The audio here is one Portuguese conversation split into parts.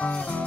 Bye.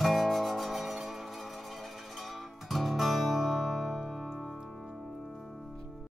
Música